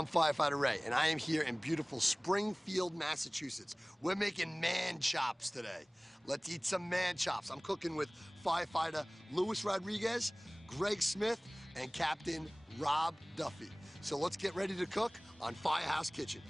I'm Firefighter Ray, and I am here in beautiful Springfield, Massachusetts. We're making man chops today. Let's eat some man chops. I'm cooking with firefighter Luis Rodriguez, Greg Smith, and Captain Rob Duffy. So let's get ready to cook on Firehouse Kitchen.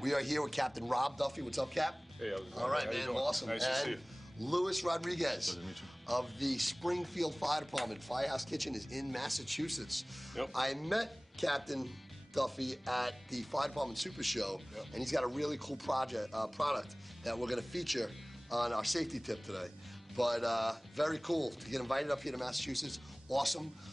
We are here with Captain Rob Duffy. What's up, Cap? Hey, how's it going? All right, How man. Awesome. Nice to see you. Luis Rodriguez Pleasure to meet of the Springfield Fire Department. Firehouse Kitchen is in Massachusetts. Yep. I met Captain Duffy at the Fire Department Super Show, Yep. and he's got a really cool project uh, product that we're going to feature on our safety tip today. But uh, very cool to get invited up here to Massachusetts. Awesome.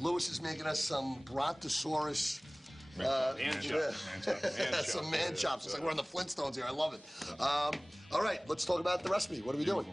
Lewis is making us some Brontosaurus. Uh, Man chops. Man chops. Man chops. some man chops. It's like we're on the Flintstones here. I love it. Um, all right, let's talk about the recipe. What are we doing?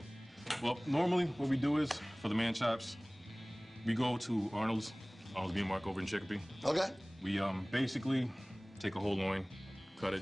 Well, normally what we do is for the man chops, we go to Arnold's, Arnold's Meat Mark over in Chicopee. Okay. We um, basically take a whole loin, cut it,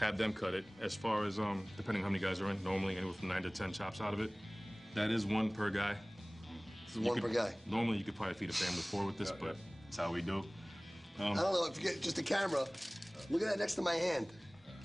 have them cut it. As far as um, depending how many guys are in, normally anywhere from nine to ten chops out of it. That is one per guy. This is one You per guy. Normally you could probably feed a family of four with this, Yeah, but yeah. that's how we do. I don't know if you get just the camera. Look at that next to my hand.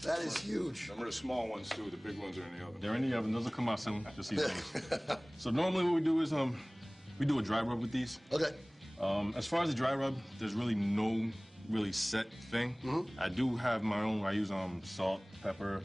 That is huge. Remember the small ones too. The big ones are in the oven. They're in the oven. Those will come out soon. Just these things. so normally what we do is um, we do a dry rub with these. Okay. Um, as far as the dry rub, there's really no really set thing. Mm-hmm. I do have my own. I use um, salt, pepper,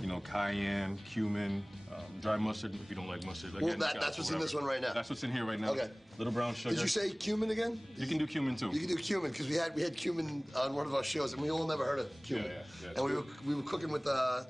you know, cayenne, cumin, um, dry mustard. If you don't like mustard, Well, that- that's what's in this one right now. That's what's in here right now. Okay. Little brown sugar. Did you say cumin again? You can do cumin too. You can do cumin because we had we had cumin on one of our shows and we all never heard of cumin. Yeah, yeah, yeah, and we were we were cooking with uh,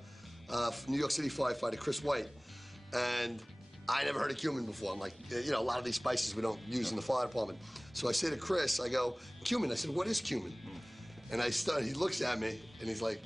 uh, New York City firefighter Chris White, and I never heard of cumin before. I'm like, you know, a lot of these spices we don't use in the fire department. So I say to Chris, I go, cumin. I said, what is cumin? And I start. He looks at me and he's like,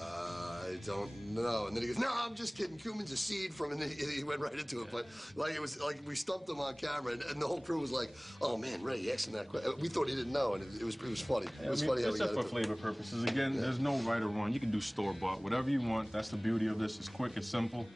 uh, I don't know. And then he goes, No, I'm just kidding. Cumin's a seed from, and he, he went right into it. But like it was like we stumped him on camera, and, and the whole crew was like, "Oh man, Ray, asking that question?" We thought he didn't know, and it, it was it was funny. It was I mean, funny how it's we just got for it. flavor purposes. Again, there's no right or wrong. You can do store bought, whatever you want. That's the beauty of this. It's quick, it's simple.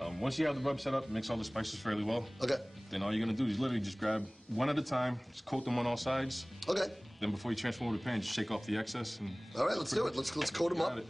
Um, once you have the rub set up, mix all the spices fairly well. Okay, Then all you're gonna do is literally just grab one at a time, just coat them on all sides. okay. Then before you transfer over the pan, just shake off the excess and. All right, let's do it. Let's let's coat him up. Got it.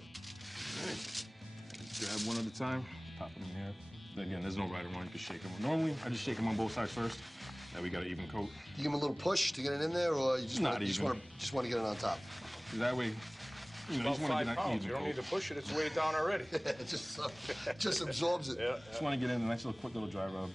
Grab one at a time, pop them in here. Again, there's no right or wrong. You can shake them. Normally, I just shake them on both sides first. Now we got an even coat. You give them a little push to get it in there, or you just Not want to just want to just want to get it on top. That way, you know, you About just want to five get pounds. You don't need to push it. It's way down already. it just uh, just absorbs it. yeah. Just want to get in a nice little quick little dry rub.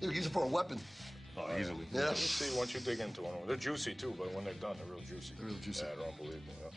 You can use it for a weapon. Oh, easily. Yeah. You see once you dig into one. They're juicy too, but when they're done, they're real juicy. They're real juicy. Yeah, they're unbelievable. Yeah.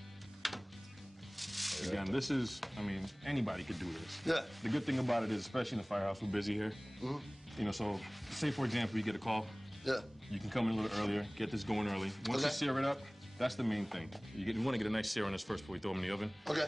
Again, this is, I mean, anybody could do this. Yeah. The good thing about it is, especially in the firehouse, we're busy here. Mm-hmm. You know, so say for example, you get a call, Yeah. you can come in a little earlier, get this going early. Once you sear it up, that's the main thing. You, get, you want to get a nice sear on this first before you throw them in the oven. Okay.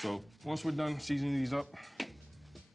So once we're done seasoning these up,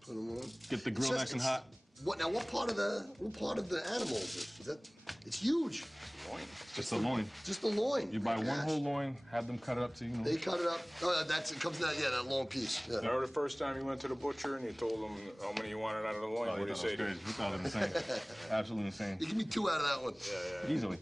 Put 'em on. get the grill says nice and hot. What now? What part of the what part of the animal is this? Is that? It's huge. Loin. Just the loin. Just the loin. You buy My one whole loin, have them cut it up to, you know. They cut it up. Oh, that's it comes to that. Yeah, that long piece. Yeah. Remember the first time you went to the butcher and you told them how many you wanted out of the loin? Oh, what you did he say it to was you? crazy. You thought it was insane. Absolutely insane. You give me two out of that one. Yeah, yeah. yeah. Easily.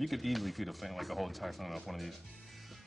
You could easily feed a family like a whole entire family off one of these.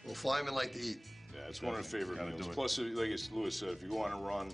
Well, firemen like to eat. Yeah, it's one of the favorite Gotta meals. do it. Plus, like as Lewis said, if you go on a run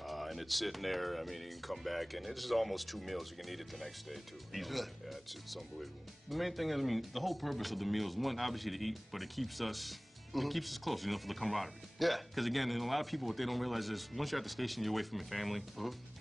uh, and it's sitting there, I mean, you can come back and this is almost two meals. You can eat it the next day too. Easily. Yeah. Yeah, it's, it's unbelievable. The main thing is, I mean, the whole purpose of the meal is one, obviously to eat, but it keeps us, it keeps us close, you know, for the camaraderie. Yeah. Because again, and a lot of people, what they don't realize is once you're at the station, you're away from your family.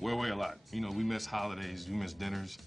We're away a lot. You know, we miss holidays, we miss dinners.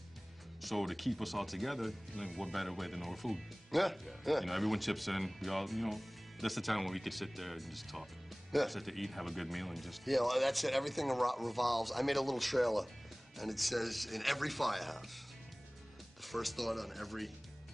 So to keep us all together, like, what better way than over food? Yeah. Yeah. You know, everyone chips in. We all, you know, that's the time when we could sit there and just talk. Yeah. Sit to eat, have a good meal, and just. Yeah, well, that's it. Everything revolves. I made a little trailer, and it says in every firehouse, the first thought on every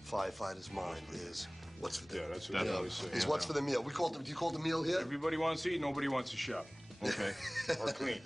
firefighter's mind is, "What's for dinner?" Yeah, that's what That's we what- always say. Is what's for the meal? We call it. Do you call it the meal here? Everybody wants to eat, nobody wants to shop Okay. or clean.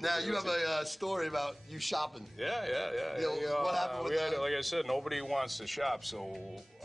Now you have a uh, story about you shopping. Yeah, yeah, yeah. Yeah, yeah, what happened with we had. Like I said, nobody wants to shop. So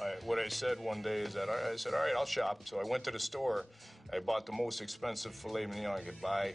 I, what I said one day is that I, I said, all right, I'll shop. So I went to the store. I bought the most expensive filet mignon I could buy.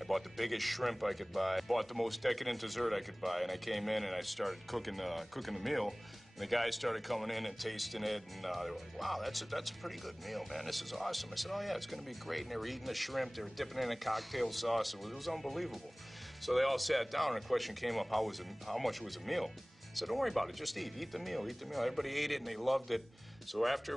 I bought the biggest shrimp I could buy. Bought the most decadent dessert I could buy. And I came in and I started cooking the cooking the meal. And the guys started coming in and tasting it, and uh, they were like, "Wow, that's a, that's a pretty good meal, man. This is awesome." I said, "Oh yeah, it's going to be great." And they were eating the shrimp, they were dipping it in a cocktail sauce. It was, it was unbelievable. So they all sat down, and a question came up: How was it, how much was a meal? I said, "Don't worry about it. Just eat. Eat the meal. Eat the meal." Everybody ate it, and they loved it. So after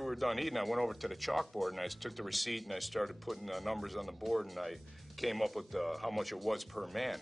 we were done eating, I went over to the chalkboard and I took the receipt and I started putting uh, numbers on the board, and I came up with uh, how much it was per man.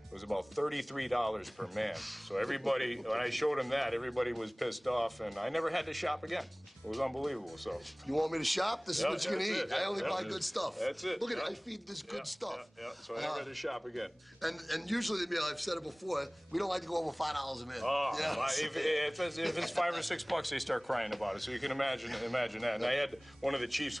It was about $33 per man. So everybody, when I showed them that, everybody was pissed off, and I never had to shop again. It was unbelievable. So You want me to shop? This is what you're gonna that's eat. it. I only buy good stuff. That's it. Look at it. I feed this good stuff. Yeah. So I never Uh, had to shop again. And and usually the meal I've said it before. We don't like to go over five dollars a meal. Oh, Yeah. well, if, if, it's, if it's five or six bucks, they start crying about it. So you can imagine imagine that. And I had one of the chiefs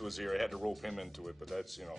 was here. I had to rope him into it, but that's you know,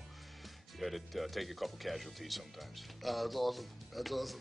you had to uh, take a couple casualties sometimes. Uh, that's awesome. That's awesome.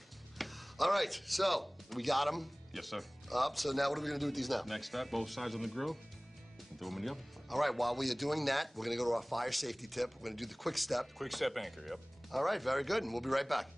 All right, so we got them Yes, sir. up. So now what are we gonna do with these now? Next step, both sides on the grill. Throw them in the oven. All right, while we are doing that, we're gonna go to our fire safety tip. We're gonna do the quick step. Quick step anchor. Yep. All right, very good, and we'll be right back.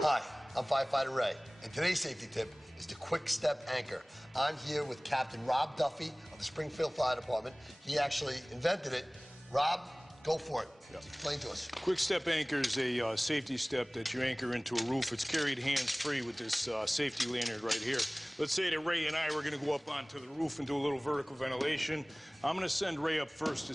Hi, I'm firefighter Ray, and today's safety tip is the quick step anchor. I'm here with Captain Rob Duffy of the Springfield Fire Department. He actually invented it. Rob, go for it. Explain to us. Quick step anchor is a uh, safety step that you anchor into a roof. It's carried hands-free with this uh, safety lanyard right here. Let's say that Ray and I were going to go up onto the roof and do a little vertical ventilation. I'm going to send Ray up first to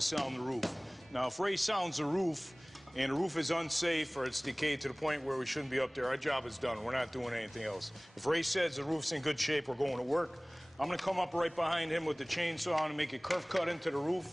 sound the roof. Now, if Ray sounds the roof and the roof is unsafe or it's decayed to the point where we shouldn't be up there, our job is done. We're not doing anything else. If Ray says the roof's in good shape, we're going to work. I'm going to come up right behind him with the chainsaw and make a curve cut into the roof.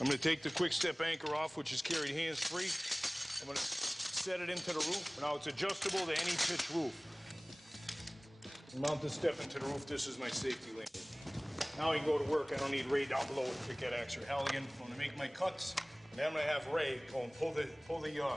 I'm going to take the quick step anchor off, which is carried hands-free. I'm going to set it into the roof. Now it's adjustable to any pitch roof. Mount the step into the roof. This is my safety lane. Now I can go to work. I don't need Ray down below with Quick X or Halligan. I'm going to make my cuts, and then I'm going to have Ray go and pull the pull the uh,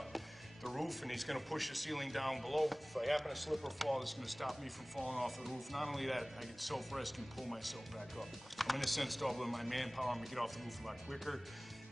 the roof, and he's going to push the ceiling down below. If I happen to slip or fall, it's going to stop me from falling off the roof. Not only that, I can self-rescue and pull myself back up. I'm in a sense doubling my manpower. I'm going to get off the roof a lot quicker.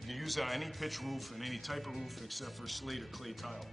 You can use that on any pitch roof and any type of roof except for slate or clay tile.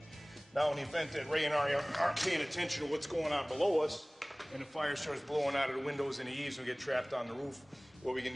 Now, in the event that Ray and I aren't- paying attention to what's going on below us, and the fire starts blowing out of the windows and the eaves and we get trapped on the roof, what we can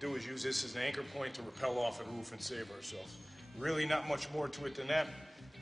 do is use this as an anchor point to rappel off the roof and save ourselves. Really not much more to it than that.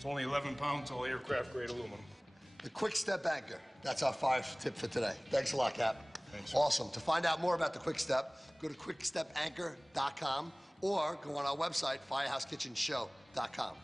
It's only 11 pounds, all aircraft grade aluminum. The quick step anchor. That's our fire tip for today. Thanks a lot, Cap. Thanks. Awesome. To find out more about the quick step, go to quickstepanchor.com or go on our website, firehousekitchenshow.com.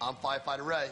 I'm firefighter Ray,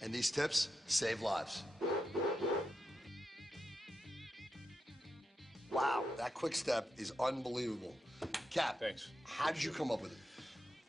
and these tips save lives. Wow, that quick step is unbelievable. Cap, Thanks. How did you come up with it?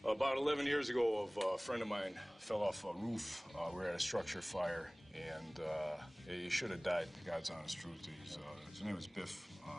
About 11 years ago, a friend of mine fell off a roof. Uh, we were at a structure fire, and uh, he should have died. God's honest truth. He's, uh, his name was Biff. Uh,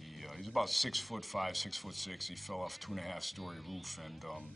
he, uh, he's about six foot five, six foot six. He fell off a two and a half story roof, and um,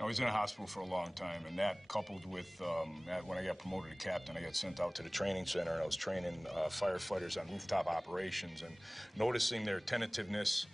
I was in a hospital for a long time. And that, coupled with um, that, when I got promoted to captain, I got sent out to the training center, and I was training uh, firefighters on rooftop operations, and noticing their tentativeness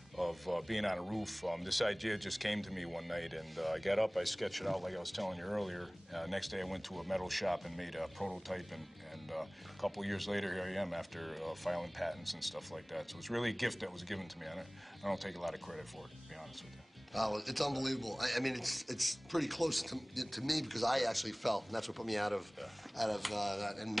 of uh, being on a roof. Um, this idea just came to me one night, and uh, I got up, I sketched it out like I was telling you earlier. Uh, next day, I went to a metal shop and made a prototype, and, and uh, a couple years later, here I am after uh, filing patents and stuff like that. So it's really a gift that was given to me. I don't, I don't take a lot of credit for it, to be honest with you. Oh, it's unbelievable. I, I mean, it's it's pretty close to, to me because I actually fell, and that's what put me out of out of uh, that. And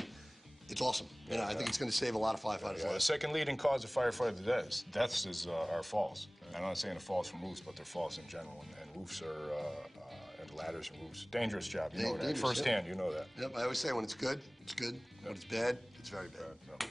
it's awesome. You know, I think it's going to save a lot of firefighters' Yeah, the lives. second leading cause of firefighter deaths, deaths is uh, are falls. I'm not saying the falls from roofs, but they're falls in general. And, and roofs are, uh, uh, and ladders and roofs, dangerous job. You know that. Yeah. Firsthand, you know that. Yep, I always say when it's good, it's good. When it's bad, it's very bad. Yeah.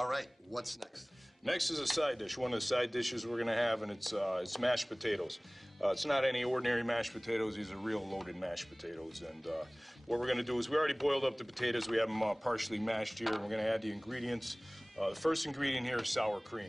All right, what's next? Next is a side dish. One of the side dishes we're gonna have, and it's uh, it's mashed potatoes. Uh, it's not any ordinary mashed potatoes. These are real loaded mashed potatoes. And uh, what we're gonna do is we already boiled up the potatoes. We have them uh, partially mashed here. And we're gonna add the ingredients. Uh, the first ingredient here is sour cream.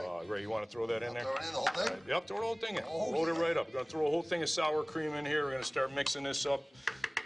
Uh, Ray, you want to throw that in there? Throw it in the whole thing? Yep, throw the whole thing in. Oh, Load it right up. We're gonna throw a whole thing of sour cream in here. We're gonna start mixing this up.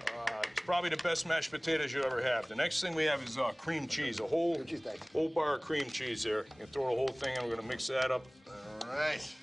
Uh, it's probably the best mashed potatoes you ever have. The next thing we have is uh, cream cheese, a whole cheese, whole bar of cream cheese there. You can throw the whole thing in. We're gonna mix that up. All right.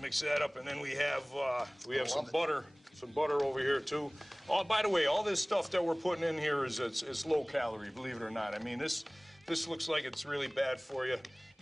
Mix that up, and then we have uh, we have some it. butter, some butter over here too. Oh, by the way, all this stuff that we're putting in here is it's, it's low calorie, believe it or not. I mean, this this looks like it's really bad for you.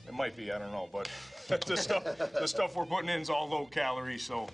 It might be, I don't know, but the stuff the stuff we're putting in is all low calorie, so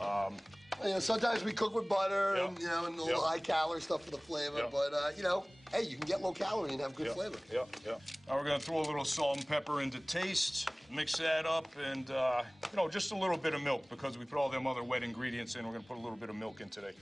um, You know, sometimes we cook with butter Yeah. and you know and a little Yeah. high calorie stuff for the flavor. Yeah. But uh, you know, hey, you can get low calorie and have good yeah, flavor. Yeah, yeah. Now we're gonna throw a little salt and pepper into taste, mix that up, and uh, you know, just a little bit of milk because we put all them other wet ingredients in. We're gonna put a little bit of milk in today.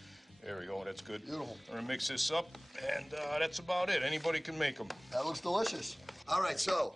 There we go. That's good. Beautiful. We're gonna mix this up, and uh, that's about it. Anybody can make them. That looks delicious. All right, so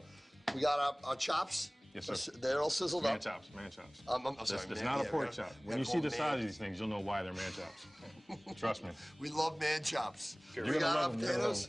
we got our, our chops. Yes, sir. They're all sizzled up. Man up. chops, man chops. Um, I'm- I'm sorry, It's, man- not yeah, a pork man- chop. When you see the them size of these things, you'll know why they're man chops. Trust me. We love man chops. You're we got our love 'em, you're gonna love potatoes,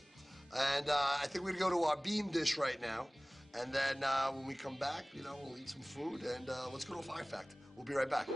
and uh, I think we're gonna go to our bean dish right now. And then uh, when we come back, you know, we'll eat some food and uh, let's go to a fire fact. We'll be right back.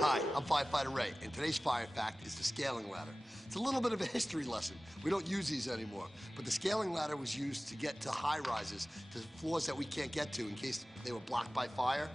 Hi, I'm Firefighter Ray, and today's fire fact is the scaling ladder. It's a little bit of a history lesson. We don't use these anymore, but the scaling ladder was used to get to high rises, to floors that we can't get to in case they were blocked by fire.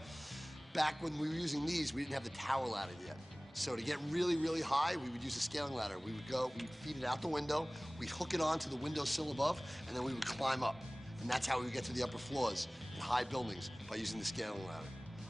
Back when we were using these, we didn't have the tower ladder yet. So to get really, really high, we would use a scaling ladder. We would go, we'd feed it out the window, we'd hook it onto the window sill above, and then we would climb up. And that's how we would get to the upper floors in high buildings by using the scaling ladder.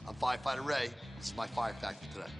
I'm Firefighter Ray. This is my fire fact for today.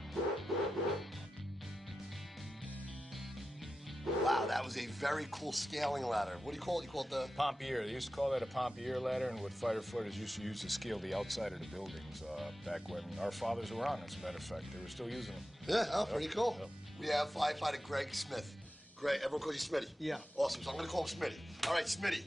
Wow, that was a very cool scaling ladder. What do you call it? You call it the Pompier. They used to call that a Pompier ladder, and what firefighters used to use to scale the outside of the buildings uh, back when our fathers were on. As a matter of fact, they were still using them. Yeah, oh, pretty cool. Yep. We have firefighter Greg Smith. Greg, everyone calls you Smitty. Yeah. Awesome. So I'm going to call him Smitty. All right, Smitty.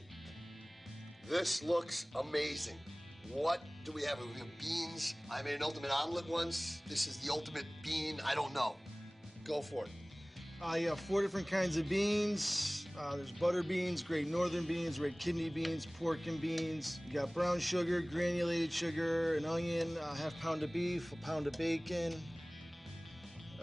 This looks amazing. What do we have? We have beans. I made an ultimate omelet once. This is the ultimate bean. I don't know. Go for it. Uh, you have four different kinds of beans. Uh, there's butter beans, great northern beans, red kidney beans, pork and beans. You got brown sugar, granulated sugar, an onion, a half pound of beef, a pound of bacon,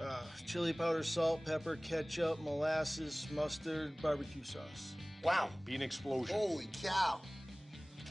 uh, chili powder, salt, pepper, ketchup, molasses, mustard, barbecue sauce. Wow. Bean explosion. Holy cow.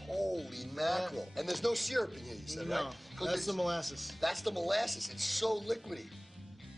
Holy mackerel. And there's no syrup in here, you said, right? No, 'Cause that's the molasses. That's the molasses. It's so liquidy.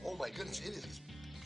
Oh my goodness, it is it's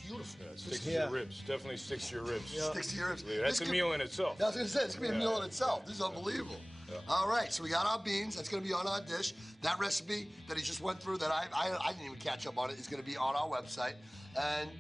beautiful. Yeah, it sticks to Yeah. your ribs. Definitely sticks to your ribs. Yeah. Sticks to your ribs. That's This a could- meal in itself. That's was gonna say, it's gonna be a meal in itself. This is unbelievable. All right, so we got our beans. That's gonna be on our dish. That recipe that he just went through, that I I, I didn't even catch up on it, is gonna be on our website. And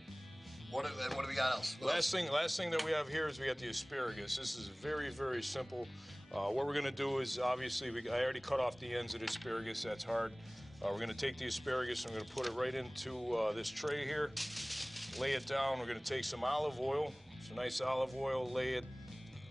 what do- and what do we got else? What Last thing, last thing that we have here is we got the asparagus. This is very, very simple. Uh, what we're gonna do is obviously we, I already cut off the ends of the asparagus. That's hard. Uh, we're gonna take the asparagus and we're gonna put it right into uh, this tray here. Lay it down. We're gonna take some olive oil, some nice olive oil. Lay it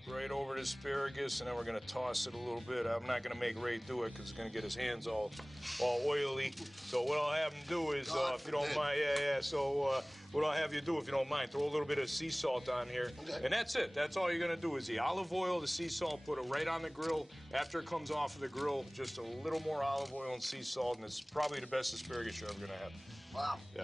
right over the asparagus, and then we're gonna toss it a little bit. I'm not gonna make Ray do it because he's gonna get his hands all, all oily. So what I'll have him do is, uh, if you don't mind, yeah, yeah. So uh, what I'll have you do, if you don't mind, throw a little bit of sea salt on here, Okay. and that's it. That's all you're gonna do is the olive oil, the sea salt, put it right on the grill. After it comes off of the grill, just a little more olive oil and sea salt, and it's probably the best asparagus you're ever gonna have. Wow. Yeah.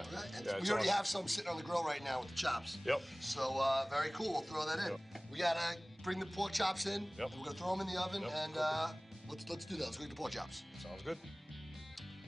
Okay. And Yeah, we already awesome. have some sitting on the grill right now with the chops. Yep. So uh, very cool. We'll throw that in. Yep. We gotta bring the pork chops in. Yep. And we're gonna throw them in the oven, Yep. and uh, let's let's do that. Let's go get the pork chops. Sounds good?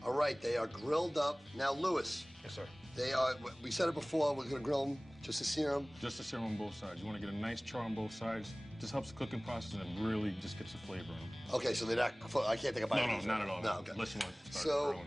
All right, they are grilled up. Now, Lewis, Yes, sir. they are. We said it before. We're gonna grill them just to sear them. Just to sear them on both sides. You want to get a nice char on both sides. Just helps the cooking process and it really just gets the flavor in them. Okay, so they're not. I can't take a bite. No, of no, these not at all. No, okay. Unless you want to start So, grilling.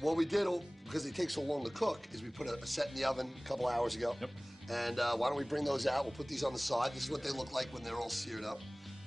But what we did, because they take so long to cook, is we put a, a set in the oven a couple hours ago. Yep. And uh, why don't we bring those out? We'll put these on the side. This is what they look like when they're all seared up.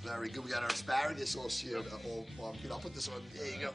Very good. We got our asparagus all seared, uh, all barbecued. I'll put this on. There you go.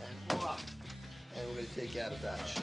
And, voila. and we're gonna take out a batch.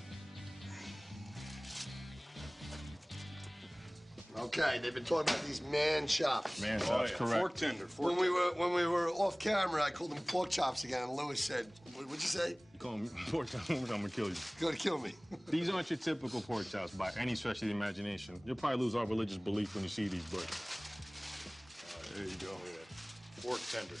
Okay, they've been talking about these man chops. man Oh, chops, yeah. correct. Fork tender. Fork When we were when we were off camera, I called them pork chops again, and Lewis said, what, "What'd you say? You call them pork chops, I'm gonna kill you. You're gonna kill me." These aren't your typical pork chops by any stretch of the imagination. You'll probably lose all religious belief when you see these, but uh, There you go. Oh, Look at. Fork tender.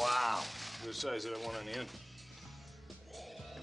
wow. The size of that one on the end.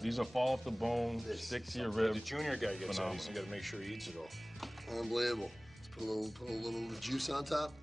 these are fall off the bone, stick to your The junior guy gets all these. You got to make sure he eats it all. Unbelievable. Let's put a little put a little juice on top.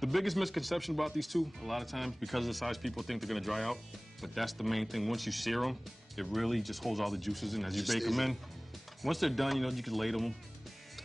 The biggest misconception about these two, a lot of times, because of the size, people think they're gonna dry out. But that's the main thing. Once you sear them, it really just holds all the juices in as you Just bake them in. Once they're done, you know, you can ladle them.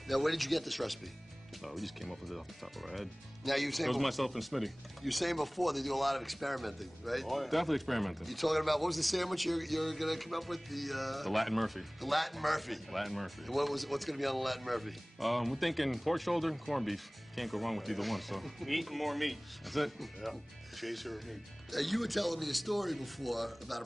Now, where did you get this recipe? Oh, no, we just came up with it off the top of our head. Now, you were It saying, was before, myself and Smitty. you were saying before they do a lot of experimenting, right? Oh, yeah. Definitely experimenting. You're talking about what was the sandwich you're, you're gonna come up with? The uh, The Latin Murphy. the Latin Murphy. Latin Murphy. And what was what's gonna be on the Latin Murphy? Um, we're thinking pork shoulder and corned beef. Can't go wrong with either one, so Meat and more meat. that's it. Yeah. Chaser of meat. Uh, you were telling me a story before about a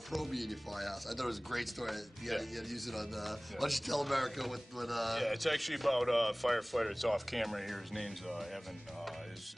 probie in your firehouse. I thought it was a great story. You had, Yeah. you had to use it on. Uh, Why don't you tell America what what? Uh, Yeah, it's actually about a firefighter. It's off camera here. His name's uh, Evan. Uh,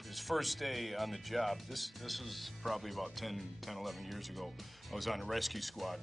his, first day on the job, this this is probably about 10, 10, 11 years ago. I was on the rescue squad.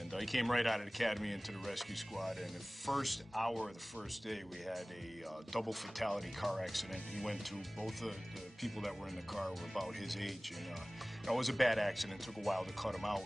And uh, he came right out of the academy into the rescue squad. And the first hour of the first day, we had a uh, double fatality car accident. He went to both the, the people that were in the car were about his age, and uh, it was a bad accident. It took a while to cut him out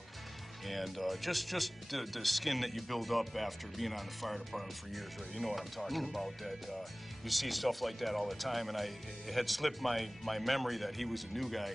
and uh, just just the, the skin that you build up after being on the fire department for years, right? You know what I'm talking about. That uh, you see stuff like that all the time, and I it had slipped my my memory that he was a new guy,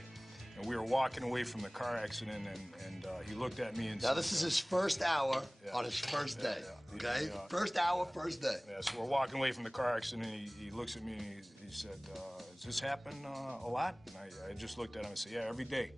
and we were walking away from the car accident, and and uh, he looked at me and said Now said, this is his first hour Yeah. on his first day. yeah. Okay, Yeah. first hour, first day. Yeah, so we're walking away from the car accident. And he, he looks at me and he, he said, uh, "Does this happen uh, a lot?" And I, I just looked at him and said, "Yeah, every day."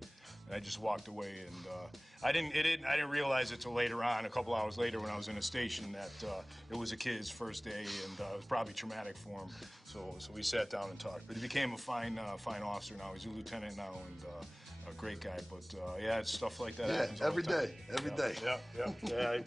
I just walked away, and uh, I didn't. It didn't. I didn't realize it till later on, a couple hours later, when I was in a station, that uh, it was a kid's first day, and uh, it was probably traumatic for him. So, so we sat down and talked. But he became a fine, uh, fine officer now. He's a lieutenant now, and. A great guy, but uh, yeah, it's stuff like that. Yeah, happens all the time. day, every yeah, day. Yeah, yeah, yeah. I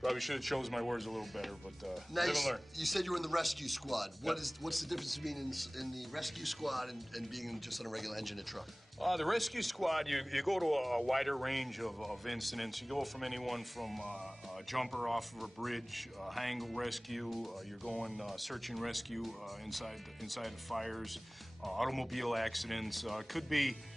probably should have chose my words a little better, but uh, live Nice. and learn. You said you were in the rescue squad. What Yeah. what's the difference between in, in the rescue squad and, and being just on a regular engine and truck? Uh, the rescue squad, you, you go to a, a wider range of, of incidents. You go from anyone from uh, a jumper off of a bridge, uh, high angle rescue, uh, you're going uh, search and rescue uh, inside, the, inside the fires, uh, automobile accidents. Uh, could be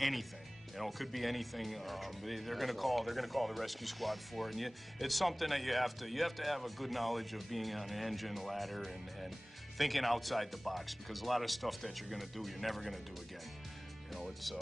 anything. You know, it could be anything. Um, they, they're going to call. They're going to call the rescue squad for it. And you, it's something that you have to. You have to have a good knowledge of being on an engine, ladder, and, and thinking outside the box because a lot of stuff that you're going to do, you're never going to do again. Know, it's uh,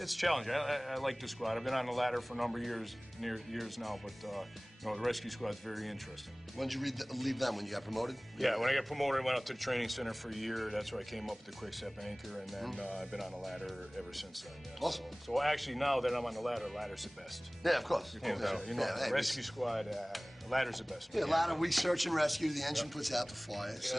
it's challenging. I, I, I like the squad. I've been on the ladder for a number of years, near years now. But uh, you know, the rescue squad's very interesting. When did you read the, leave them when you got promoted? Yeah, when I got promoted, I went out to the training center for a year. That's where I came up with the quick step anchor, and then uh, I've been on the ladder ever since then. Yeah. Awesome. So, so actually, now that I'm on the ladder, ladder's the best. Yeah, of course. You know, Yeah, you know yeah, rescue squad, uh, ladder's the best. Yeah, a lot of we search and rescue. The engine puts out the fire, so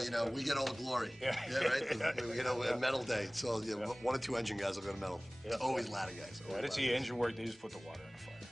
you know we get all the glory. Yeah. right. we get a medal day. So yeah, one or two engine guys will get a medal. It's always ladder guys. Yeah, always that's ladder the engine work. They just put the water in the fire.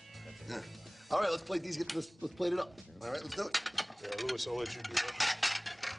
That's. All right, let's plate these. Get let's, let's plate it up. All right, let's do it. Yeah, Lewis, I'll let you do it.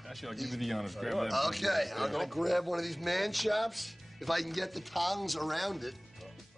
Actually, I'll give you the honors. Grab that. Okay, I'm gonna grab one of these man chops if I can get the tongs around it.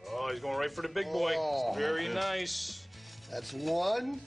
Oh, he's going right for the big boy. Oh, Very nice. That's one.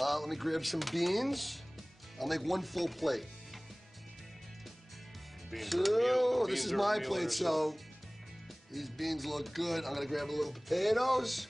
Uh, let me grab some beans. I'll make one full plate. Beans are a meal. So this is my plate. So these beans look good. I'm gonna grab a little potatoes.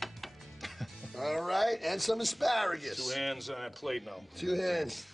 All right, and some asparagus. Two hands on that plate now. Two hands.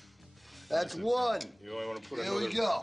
That's one. You only want to put Here another. we go.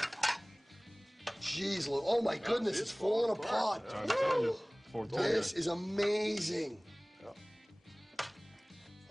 Jeez, look. Oh my goodness, it's falling apart. I'm telling you. Four This is amazing.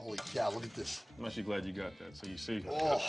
Holy cow, look at this. I'm actually glad you got that. So you see, Oh,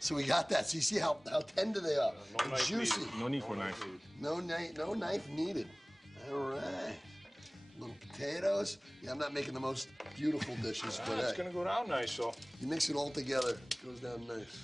so we got that. So you see how, how tender they are. No and knife juicy. needed. no need for a knife. No knife, no knife needed. All right. Little potatoes. Yeah, I'm not making the most beautiful dishes, Ah, but it's hey, gonna go down nice, though. you mix it all together, it goes down nice.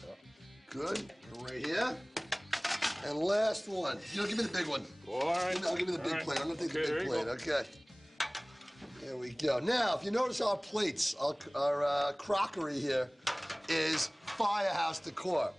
Good. Right here. And last one. You know, give me the big one. All right. I'll give you the big right. plate. I'm gonna take Okay, the big plate. go. Okay. There we go. Now, if you notice our plates, our, our uh, crockery here is firehouse decor.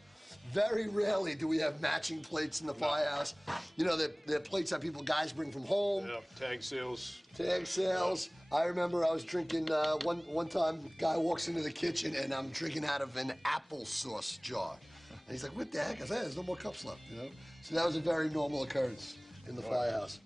Very rarely do we have matching plates in the firehouse. You know, they're, they're plates that people, guys bring from home, Yeah, tag sales. tag sales. I remember I was drinking uh, one one time. Guy walks into the kitchen and I'm drinking out of an applesauce jar, and he's like, "What the heck?" I said, "There's no more cups left." You know. So that was a very normal occurrence in the firehouse.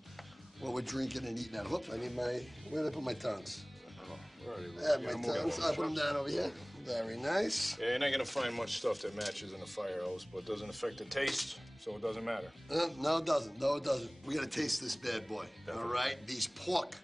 What we're drinking and eating out. Whoops! I need my. Where did I put my tongues? All right, I have yeah, my I'm tongues. I put them down over here. Very nice. Yeah, you're not gonna find much stuff that matches in a firehouse, but it doesn't affect the taste, so it doesn't matter. Uh, no, it doesn't. No, it doesn't. We gotta taste this bad boy. All right. These pork.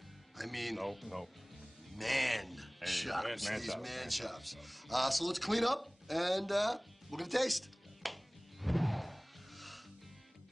I mean, No, no. man Hey, chops. man these chops. man chops. Uh, so let's clean up and uh, we're gonna taste.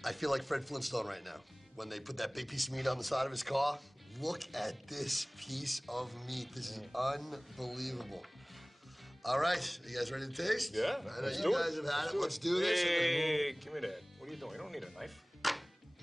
I feel like Fred Flintstone right now when they put that big piece of meat on the side of his car. Look at this piece of meat. This is mm. unbelievable. All right, you guys ready to taste? Yeah, I know let's you do guys it. have had it. Let's do this. Hey, give me that. What are you doing? You don't need a knife.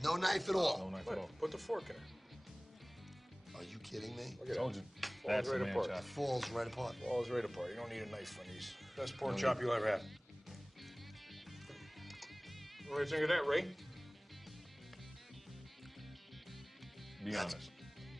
No knife at all. No knife at all. Put the fork in there. Are you kidding me? Look at Told that. you. Falls That's right a man apart. chop. Falls right apart. Falls right apart. You don't need a knife on these. Best pork chop you'll ever have. What do you think of that, Ray? Be That's- honest.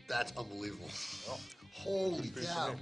That's unbelievable. Well, Holy cow.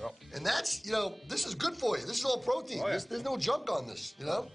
well, And that's, you know, this is good for you. This is all protein. Oh, yeah. There's, there's no junk on this, you know?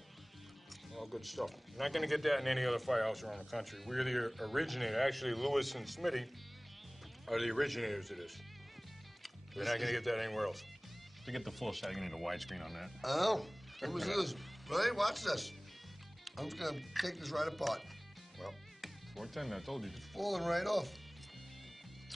all good stuff. You're not going to get that in any other firehouse around the country. We're the originator. Actually, Lewis and Smitty are the originators of this. You're not going to get that anywhere else. To get the full shot, you're gonna need a widescreen on that. Oh, what was this? Right, watch this. I'm just gonna take this right apart. Well, 410, I told you. Falling right off.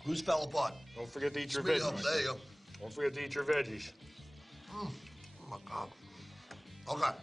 Who's fell apart? don't forget to eat your Smitty, oh, veggies. there you go. Don't forget to eat your veggies. Oh my God. Okay.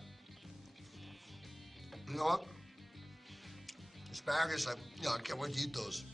You know what? Asparagus, I, you know, I can't wait to eat those.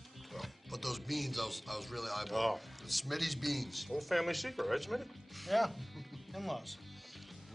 But those beans, I was, I was really eyeballing. Oh. Smitty's beans. Whole family secret, right, Smitty? Yeah, in-laws.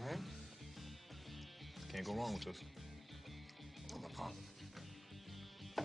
Hmm. Can't go wrong with this.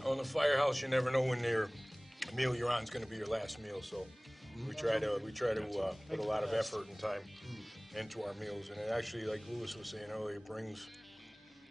On the firehouse, you never know when your meal you're on is going to be your last meal. So we try to we try to uh, put a lot of effort and time into our meals, and it actually, like Lewis was saying earlier, brings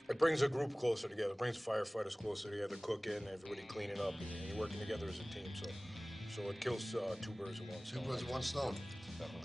it brings a group closer together. It brings firefighters closer together, cooking, everybody cleaning up, and you're working together as a team. So so it kills uh, two birds with one Two stone. birds with one stone.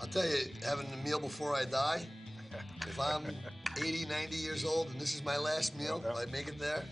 I'll tell you, having a meal before I die, if I'm 80, 90 years old and this is my last meal, if I make it there,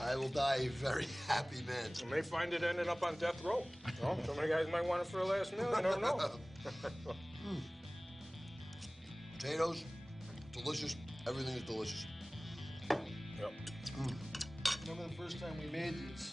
I will die a very happy man. You may find it ending up on death row. You know, some of the guys might want it for a last meal. You never know. Hmm. Potatoes, delicious. Everything is delicious. Yep. Hmm. Remember the first time we made these?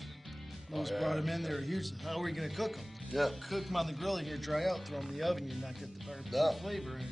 Oh, Those yeah. brought them in. They were huge. How are we gonna cook them? Yeah. Cook them on the grill and you dry out. Throw them in the oven. You're not get the barbecue No. flavor. And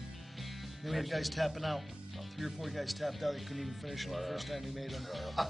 then we had guys tapping out. About three or four guys tapped out. They couldn't even finish them the first time we made them. Uh,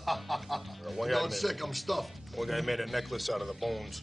One I'm made- sick. I'm stuffed. One guy made a necklace out of the bones.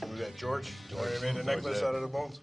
Who was that, George? George made a necklace out of the bones.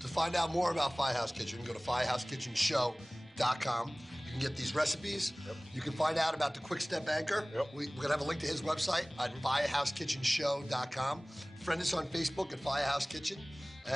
To find out more about Firehouse Kitchen, go to firehousekitchenshow.com. You can get these recipes. You can find out about the Quick Step Anchor. Yep. We, we're going to have a link to his website at firehousekitchenshow.com. Friend us on Facebook at Firehouse Kitchen.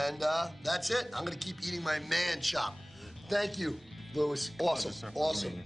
And uh, that's it. I'm going to keep eating my man chop. Thank you, Lewis. Awesome. Awesome.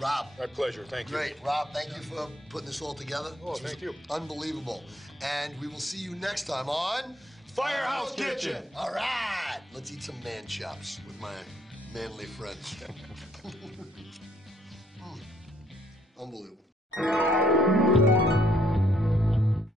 Rob. My pleasure. Thank you. Great. Rob, thank you for putting this all together. Oh, thank you. Unbelievable. And we will see you next time on Firehouse Kitchen. All right. Let's eat some man chops with my manly friends. Mm. Unbelievable.